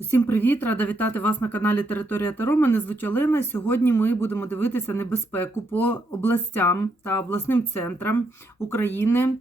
Усім привіт! Рада вітати вас на каналі Територія Таро. Мене звуть Олена. Сьогодні ми будемо дивитися небезпеку по областям та обласним центрам України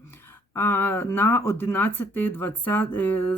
на 11-20, е,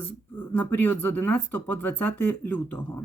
на період з 11 по 20 лютого.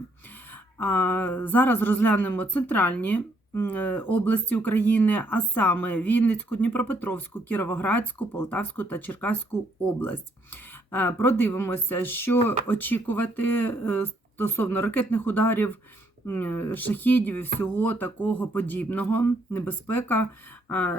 Зараз розглянемо центральні е, області України, а саме Вінницьку, Дніпропетровську, Кіровоградську, Полтавську та Черкаську область. Продивимося, що очікувати е, стосовно ракетних ударів, шахідів і всього такого подібного. Небезпека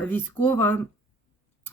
військова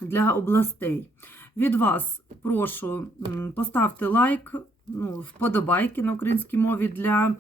для областей. Від вас прошу поставте лайк, ну, вподобайки на українській мові для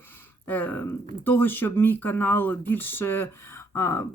е, того, щоб мій канал більше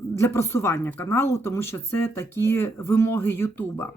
для просування каналу, тому що це такі вимоги Ютуба.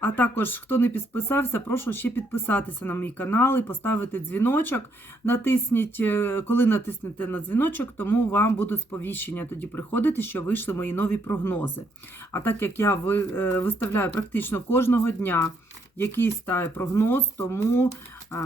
А також, хто не підписався, прошу ще підписатися на мій канал і поставити дзвіночок. Натисніть, е, коли натиснете на дзвіночок, тому вам будуть сповіщення тоді приходити, що вийшли мої нові прогнози. А так як я е, виставляю практично кожного дня якийсь та прогноз, тому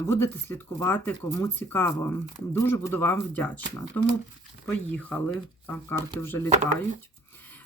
будете слідкувати, кому цікаво. Дуже буду вам вдячна. Тому поїхали. Так, карти вже літають.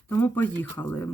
Тому поїхали.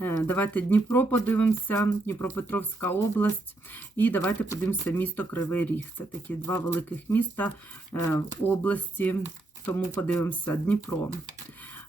Е, Давайте Дніпро подивимося, Дніпропетровська область. І давайте подивимося місто Кривий Ріг. Це такі два великих міста е, в області. Тому подивимося Дніпро.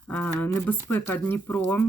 Е, Небезпека Дніпро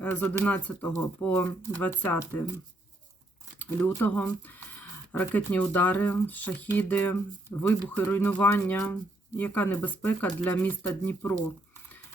з 11 по 20 лютого. Ракетні удари, шахіди, вибухи, руйнування. Яка небезпека для міста Дніпро?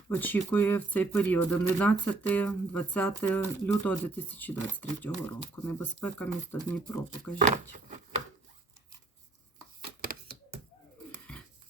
очікує в цей період 11-20 лютого 2023 року. Небезпека міста Дніпро. Покажіть.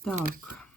Так.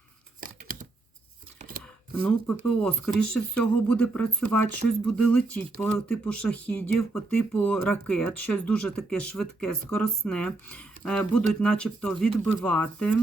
Ну, ППО, скоріше всього, буде працювати, щось буде летіти по типу шахідів, по типу ракет, щось дуже таке швидке, скоросне. Е, Будуть начебто відбивати.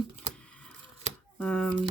Ем,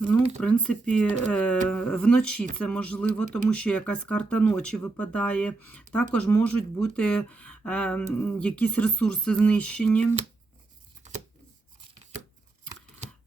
Ну, в принципі, е, вночі це можливо, тому що якась карта ночі випадає. Також можуть бути е, якісь ресурси знищені.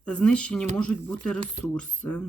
Знищені можуть бути ресурси.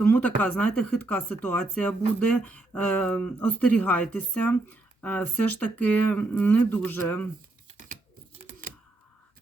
Тому така, знаєте, хитка ситуація буде. Е, Остерігайтеся. Е, Все ж таки не дуже.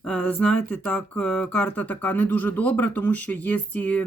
Е, Знаєте, так, карта така не дуже добра, тому що є ці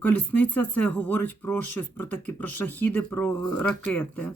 колісниця, це говорить про щось, про такі, про шахіди, про ракети.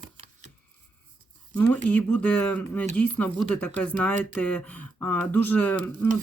Ну і буде, дійсно, буде таке, знаєте, дуже, ну,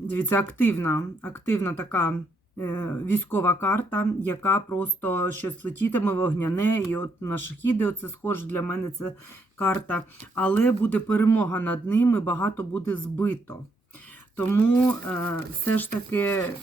дивіться, активна, активна така військова карта, яка просто щось летітиме вогняне, і от на шахіди, оце схоже для мене це карта, але буде перемога над ними, багато буде збито. Тому е, все ж таки е,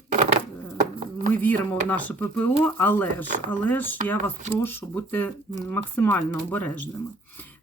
ми віримо в наше ППО, але ж, але ж я вас прошу бути максимально обережними.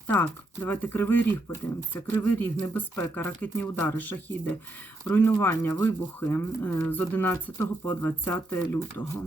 Так, давайте Кривий Ріг подивимося. Кривий Ріг, небезпека, ракетні удари, шахіди, руйнування, вибухи е, з 11 по 20 лютого.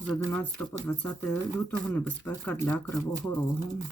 З 11 по 20 лютого небезпека для Кривого Рогу.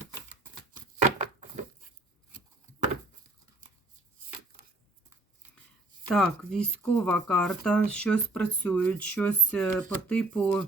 Так, військова карта, щось працюють, щось е, по типу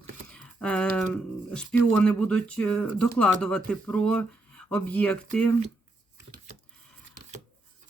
е, шпіони будуть докладувати про об'єкти.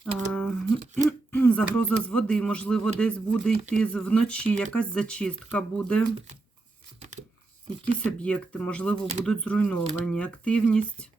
Е, Загроза з води, можливо, десь буде йти вночі, якась зачистка буде. Якісь об'єкти, можливо, будуть зруйновані. Активність.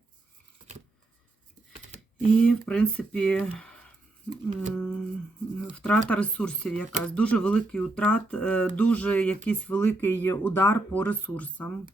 І, в принципі, втрата ресурсів якась. Дуже великий утрат, е, дуже якийсь великий удар по ресурсам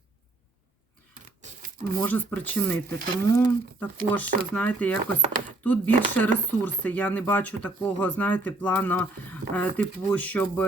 може спричинити. Тому також, знаєте, якось тут більше ресурси. Я не бачу такого, знаєте, плану, е, типу, щоб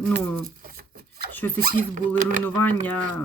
ну, щось якісь були руйнування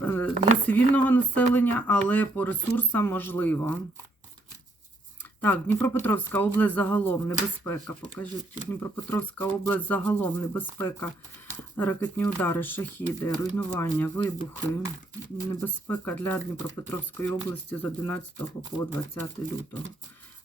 е, для цивільного населення, але по ресурсам можливо. Так, Дніпропетровська область загалом небезпека. Покажіть, Дніпропетровська область загалом небезпека. Ракетні удари, шахіди, руйнування, вибухи. Небезпека для Дніпропетровської області з 11 по 20 лютого.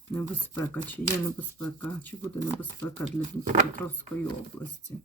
Небезпека, чи є небезпека, чи буде небезпека для Дніпропетровської області.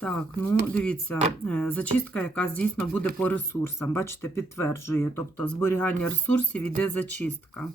Так, ну дивіться, е, зачистка, яка дійсно буде по ресурсам. Бачите, підтверджує. Тобто зберігання ресурсів іде зачистка.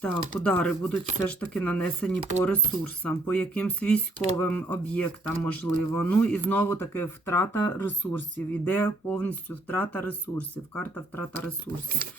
Так, удари будуть все ж таки нанесені по ресурсам, по якимсь військовим об'єктам, можливо. Ну і знову таки втрата ресурсів. Іде повністю втрата ресурсів. Карта втрата ресурсів.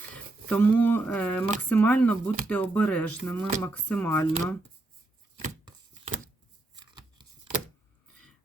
Тому е, максимально будьте обережними, максимально.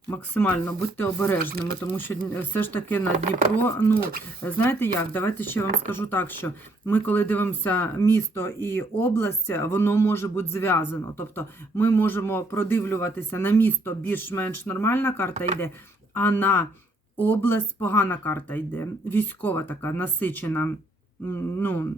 Максимально будьте обережними, тому що все ж таки на Дніпро. Ну, знаєте як? Давайте ще вам скажу так, що ми, коли дивимося місто і область, воно може бути зв'язано. Тобто ми можемо продивлюватися на місто більш-менш нормальна карта йде, а на область погана карта йде. Військова така насичена. ну,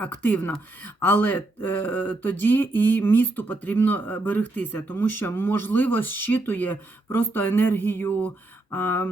Активна, але е, тоді і місту потрібно берегтися, тому що, можливо, щитує просто енергію, е,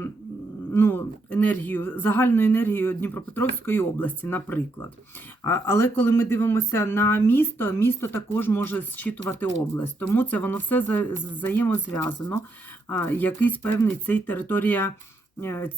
ну, енергію, загальну енергію Дніпропетровської області, наприклад. А, але коли ми дивимося на місто, місто також може щитувати область. Тому це воно все за, взаємозв'язано. А, якийсь певний цей територія, е,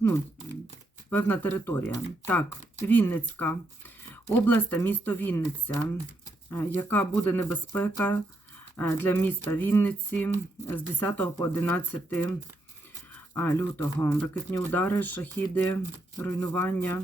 ну, певна територія. Так, Вінницька. Область та місто Вінниця. Е, Яка буде небезпека е, для міста Вінниці з 10 по 11 лютого? Ракетні удари, шахіди, руйнування,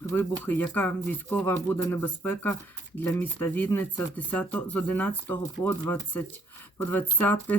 вибухи. Яка військова буде небезпека для міста Вінниця з 10, з 11 по 20, по 20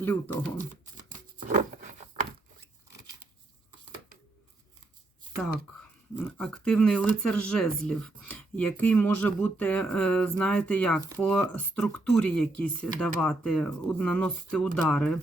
лютого? Так активний лицар жезлів, який може бути, е, знаєте як, по структурі якісь давати, наносити удари.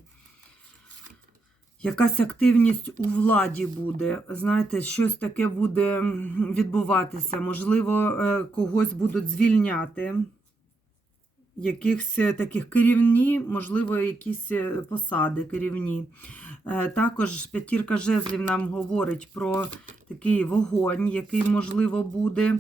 Якась активність у владі буде. Знаєте, щось таке буде відбуватися. Можливо, е, когось будуть звільняти. Якихось таких керівні, можливо, якісь е, посади керівні. Також п'ятірка жезлів нам говорить про такий вогонь, який, можливо, буде.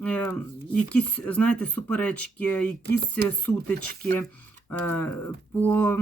Е, якісь, знаєте, суперечки, якісь сутички е, по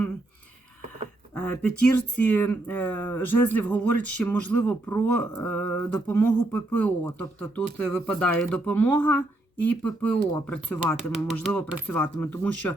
е, п'ятірці жезлів говорить ще, можливо, про допомогу ППО. Тобто тут випадає допомога і ППО працюватиме, можливо, працюватиме, тому що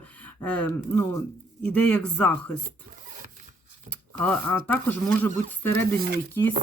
ну, іде як захист. А, а також може бути всередині якісь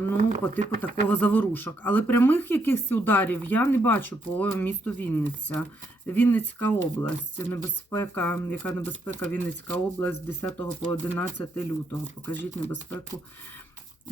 ну, по типу такого заворушок. Але прямих якихось ударів я не бачу по місту Вінниця. Вінницька область. Небезпека, яка небезпека Вінницька область з 10 по 11 лютого. Покажіть небезпеку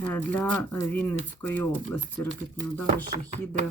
е, для Вінницької області. Ракетні удари, шахіди.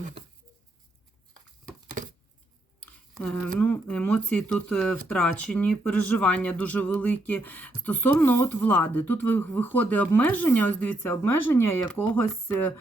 Е, ну, Емоції тут е, втрачені, переживання дуже великі. Стосовно от влади, тут виходить обмеження, ось дивіться, обмеження якогось е,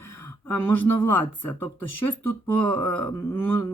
можновладця. Тобто щось тут по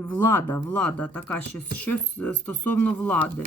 влада, влада така, щось, щось стосовно влади.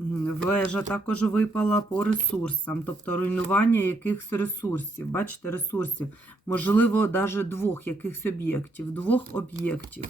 Вежа також випала по ресурсам, тобто руйнування якихось ресурсів. Бачите, ресурсів. Можливо, навіть двох якихось об'єктів. Двох об'єктів.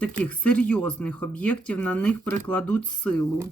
Таких серйозних об'єктів, на них прикладуть силу.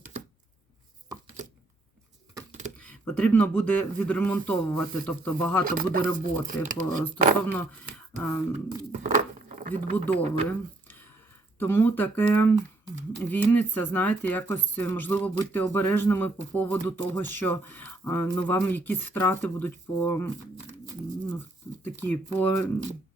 Потрібно буде відремонтовувати, тобто багато буде роботи стосовно ем, відбудови. Тому таке Вінниця, знаєте, якось, можливо, будьте обережними по поводу того, що ну, вам якісь втрати будуть по ну, такі, по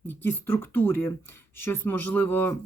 якійсь структурі. Щось можливо.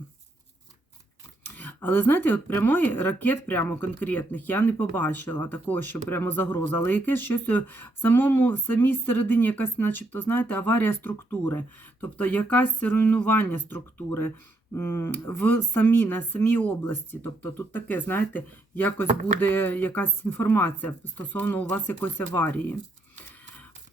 Але, знаєте, от прямої ракет, прямо конкретних, я не побачила такого, що прямо загроза. Але якесь щось в самому, в самій середині якась, начебто, знаєте, аварія структури, тобто якась руйнування структури в самій, на самій області. Тобто тут таке, знаєте, якось буде якась інформація стосовно у вас якоїсь аварії.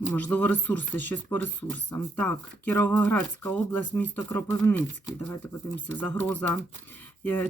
Можливо, ресурси, щось по ресурсам. Так, Кіровоградська область, місто Кропивницький. Давайте подивимося, загроза.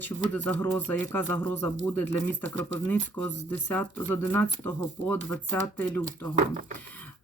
Чи буде загроза? Яка загроза буде для міста Кропивницького з 10, з 11 по 20 лютого?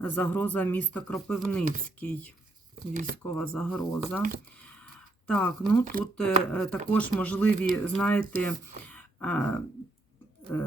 Загроза міста Кропивницький. Військова загроза. Так, ну тут е, е, також можливі, знаєте, е,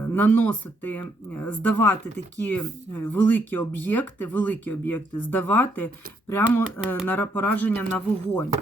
наносити, здавати такі великі об'єкти, великі об'єкти здавати прямо на пораження на вогонь.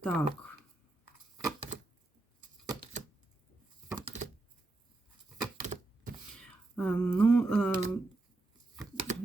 Так. Е, Ну,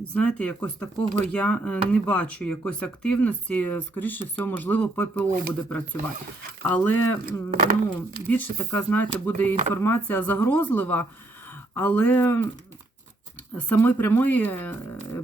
знаєте, якось такого я е, не бачу якоїсь активності. Скоріше всього, можливо, ППО буде працювати. Але ну, більше така, знаєте, буде інформація загрозлива, але самої прямої е,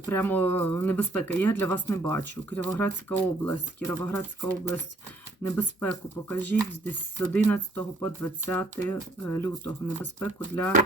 прямо небезпеки я для вас не бачу. Кіровоградська область, Кіровоградська область. Небезпеку покажіть десь з 11 по 20 лютого. Небезпеку для е.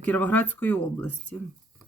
Кіровоградської області.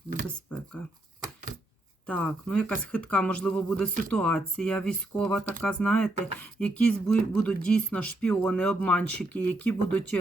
Небезпека. Так, ну якась хитка, можливо, буде ситуація військова така, знаєте, якісь будуть дійсно шпіони, обманщики, які будуть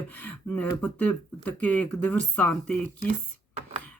е, такі як диверсанти, якісь,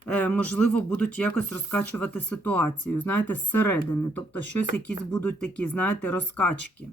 е, можливо, будуть якось розкачувати ситуацію, знаєте, зсередини. Тобто щось якісь будуть такі, знаєте, розкачки.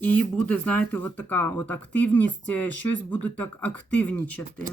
І буде, знаєте, от така от активність, е, щось будуть так активнічати.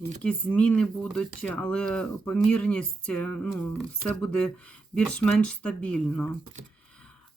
Якісь зміни будуть, але помірність, е, ну, все буде більш-менш стабільно.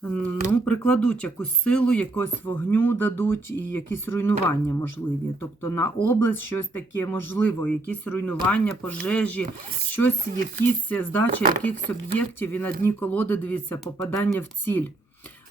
Ну, прикладуть якусь силу, якось вогню дадуть і якісь руйнування можливі. Тобто на область щось таке можливо, якісь руйнування, пожежі, щось, якісь здача якихось об'єктів і на дні колоди, дивіться, попадання в ціль.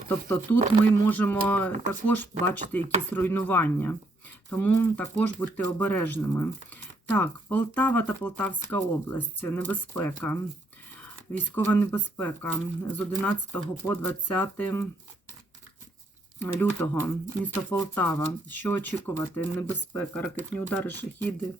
Тобто тут ми можемо також бачити якісь руйнування. Тому також будьте обережними. Так, Полтава та Полтавська область, небезпека. Військова небезпека з 11 по 20 лютого. Місто Полтава. Що очікувати? Небезпека, ракетні удари, шахіди,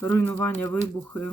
руйнування, вибухи.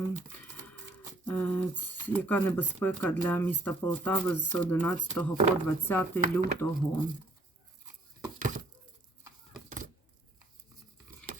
Е, Яка небезпека для міста Полтави з 11 по 20 лютого?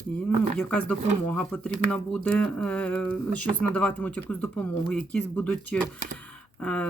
Ну, якась допомога потрібна буде, е, щось надаватимуть якусь допомогу, якісь будуть, е,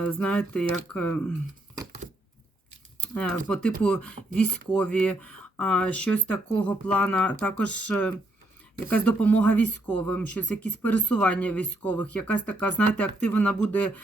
знаєте, як е, по типу військові, щось такого плана, також якась допомога військовим, щось, якісь пересування військових, якась така, знаєте, активна буде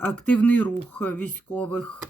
активний рух військових.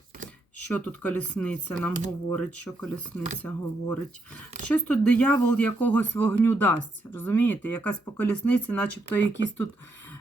Що тут колісниця нам говорить? Що колісниця говорить? Щось тут диявол якогось вогню дасть. Розумієте? Якась по колісниці, начебто якісь тут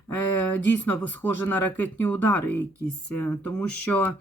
е, дійсно схоже на ракетні удари якісь. е, Тому що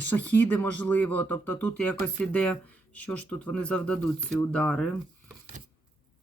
шахіди, можливо, тобто тут якось іде, що ж тут вони завдадуть ці удари.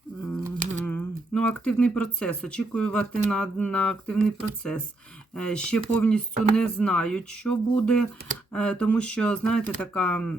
Мгм. Ну, активний процес. Очікувати на, на активний процес. Е, Ще повністю не знають, що буде, е, тому що, знаєте, така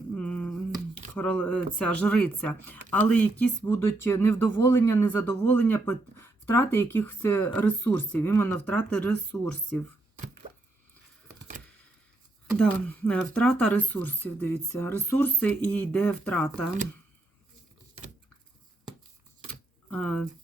ця жриця, але якісь будуть невдоволення, незадоволення, втрати якихось ресурсів, іменно втрати ресурсів. Да, е, втрата ресурсів, дивіться, ресурси і йде втрата.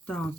Так.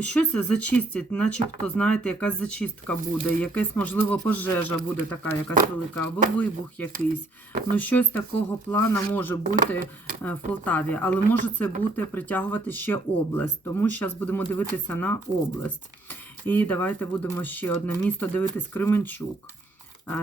Щось зачистять, начебто, знаєте, якась зачистка буде, якась, можливо, пожежа буде така, якась велика, або вибух якийсь. Ну, щось такого плана може бути е, в Полтаві, але може це бути притягувати ще область, тому зараз будемо дивитися на область. І давайте будемо ще одне місто дивитись Кременчук.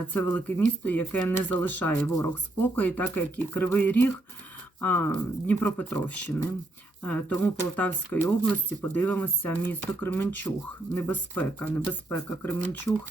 Це велике місто, яке не залишає ворог спокою, так як і Кривий Ріг Дніпропетровщини. Е, Тому Полтавської області подивимося місто Кременчуг. Небезпека, небезпека Кременчуг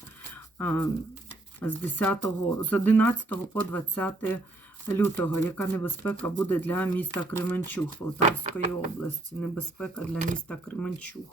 з 10, з 11 по 20 лютого. Яка небезпека буде для міста Кременчуг Полтавської області? Небезпека для міста Кременчуг.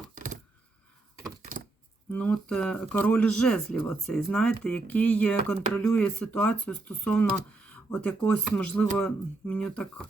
Ну, от е, король жезлів, оцей, знаєте, який е, контролює ситуацію стосовно от якогось, можливо, мені так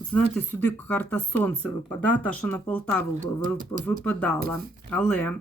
Знаєте, сюди карта Сонце випадає, та, що на Полтаву ви- ви- випадала. Але е,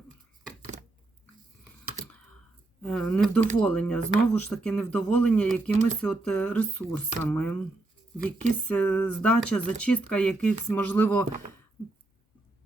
невдоволення, знову ж таки, невдоволення якимись от е, ресурсами, якісь е, здача, зачистка якихось, можливо,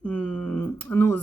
ну,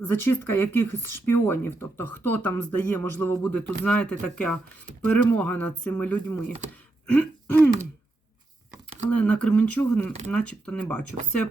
зачистка якихось шпіонів. Тобто, хто там здає, можливо, буде тут, знаєте, така перемога над цими людьми. Кременчуг начебто не бачу. Все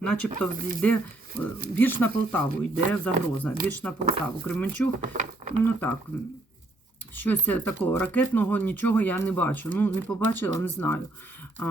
начебто йде е, більш на Полтаву йде загроза, більш на Полтаву. Кременчуг, ну так, щось е, такого ракетного, нічого я не бачу. Ну, не побачила, не знаю. А,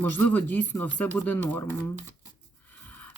можливо, дійсно все буде норм.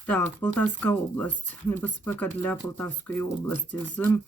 Так, Полтавська область. Небезпека для Полтавської області з е,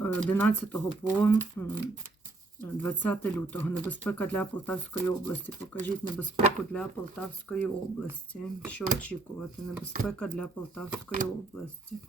11 по 20 лютого. Небезпека для Полтавської області. Покажіть небезпеку для Полтавської області. Що очікувати? Небезпека для Полтавської області.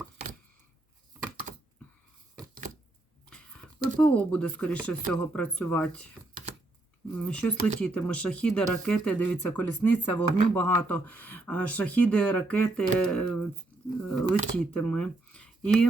ППО буде, скоріше всього, працювати. Щось летітиме. Шахіди, ракети, дивіться, колісниця, вогню багато. Шахіди, ракети е, е, летітиме. І,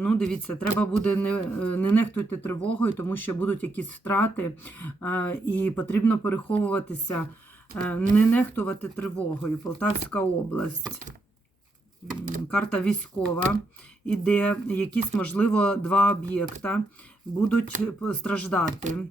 ну, дивіться, треба буде не, е, не нехтуйте тривогою, тому що будуть якісь втрати, е, і потрібно переховуватися, е, не нехтувати тривогою. Полтавська область. Карта військова. Іде якісь, можливо, два об'єкта будуть страждати.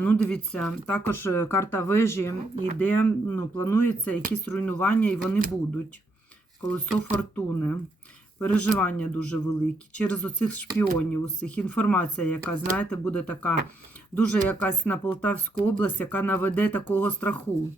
Ну, дивіться, також карта вежі іде, ну, планується якісь руйнування, і вони будуть. Колесо фортуни. Переживання дуже великі. Через оцих шпіонів, усіх інформація, яка, знаєте, буде така, дуже якась на Полтавську область, яка наведе такого страху.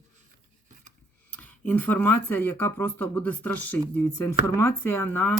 Інформація, яка просто буде страшить. Дивіться, інформація, на,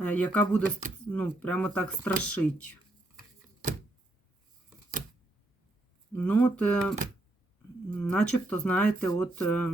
е, яка буде ну, прямо так страшить. Ну, от, е, начебто, знаєте, от е,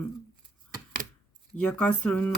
якась ну,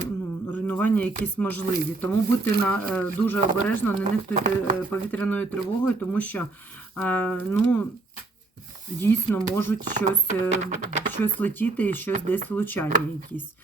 руйнування якісь можливі. Тому будьте на, е, дуже обережно, не нехтуйте е, повітряною тривогою, тому що е, ну, дійсно можуть щось, щось летіти і щось десь влучання якісь.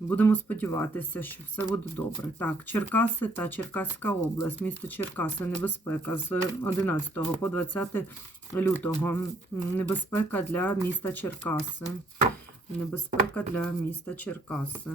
Будемо сподіватися, що все буде добре. Так, Черкаси та Черкаська область, місто Черкаси, небезпека з 11 по 20 лютого. Небезпека для міста Черкаси. Небезпека для міста Черкаси.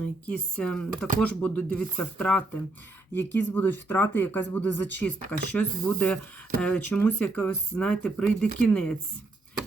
Якісь е, також будуть, дивіться, втрати. Якісь будуть втрати, якась буде зачистка, щось буде е, чомусь якось, знаєте, прийде кінець,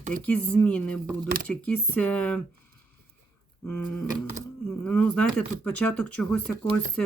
якісь зміни будуть, якісь. е, Ну, знаєте, тут початок чогось якогось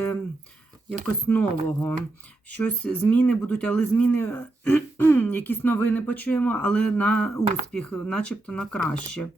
якось нового. Щось зміни будуть, але зміни, якісь новини почуємо, але на успіх, начебто на краще.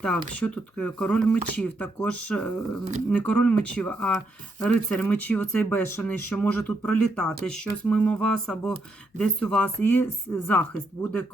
Так, що тут? Король мечів, також е, не король мечів, а рицар мечів, оцей бешений, що може тут пролітати щось мимо вас або десь у вас. І захист буде,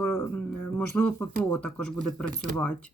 можливо, ППО також буде працювати.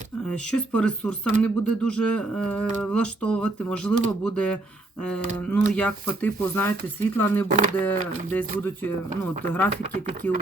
Е, Щось по ресурсам не буде дуже е, влаштовувати. Можливо, буде, е, ну, як по типу, знаєте, світла не буде, десь будуть е, ну, графіки такі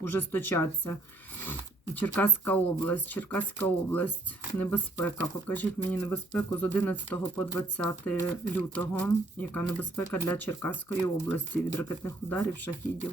уже сточаться. Черкаська область, Черкаська область, небезпека. Покажіть мені небезпеку з 11 по 20 лютого. Яка небезпека для Черкаської області від ракетних ударів, шахідів,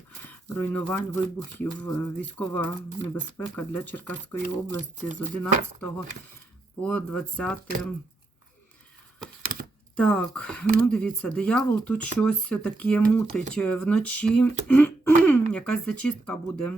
руйнувань, вибухів, військова небезпека для Черкаської області з 11 по 20. Так, ну дивіться, диявол тут щось таке мутить вночі. якась зачистка буде.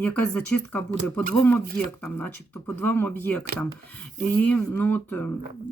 Якась зачистка буде по двом об'єктам, начебто по двом об'єктам. І ну, от, е,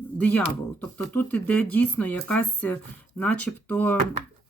диявол. Тобто тут іде дійсно якась, е, начебто,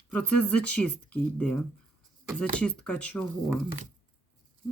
процес зачистки йде. Зачистка чого?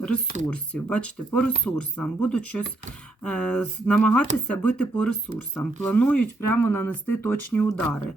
Ресурсів. Бачите, по ресурсам. Будуть щось е, намагатися бити по ресурсам. Планують прямо нанести точні удари.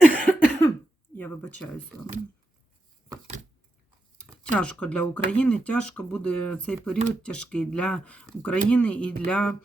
Я вибачаюсь вам. Тяжко для України, тяжко буде цей період тяжкий для України і для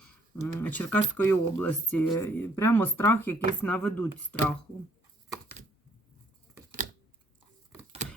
Черкаської області. Прямо страх якийсь наведуть страху.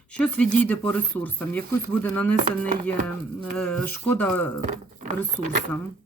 Щось відійде по ресурсам, якось буде нанесений е, е, шкода ресурсам.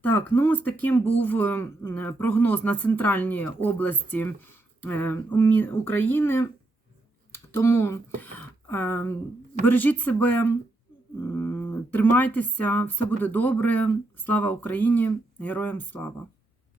Так, ну ось таким був е, прогноз на центральній області України. Тому бережіть себе, тримайтеся, все буде добре. Слава Україні! Героям слава!